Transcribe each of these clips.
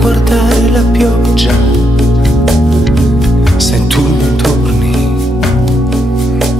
guardare la pioggia. Se tu non torni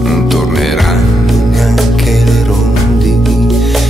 non torneranno neanche le rondini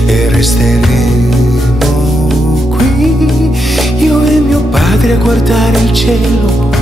e resteremo qui. Io e mio padre a guardare il cielo.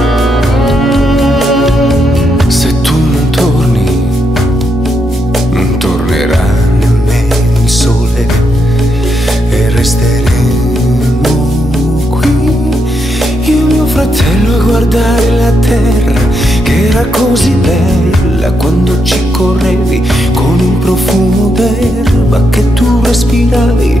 A guardare la terra che era così bella quando ci correvi con un profumo d'erba che tu respiravi.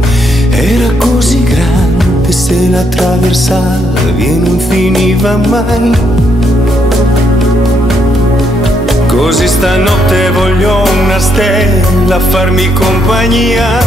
Era così grande se la attraversavi e non finiva mai. Così stanotte voglio una stella a farmi compagnia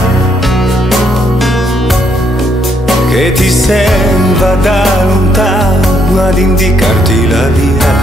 Che ti serva da lontano ad indicarti la via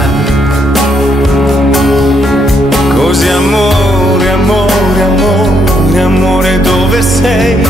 Così amore, amore, amore, amore dove sei?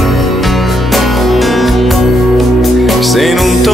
Se non torni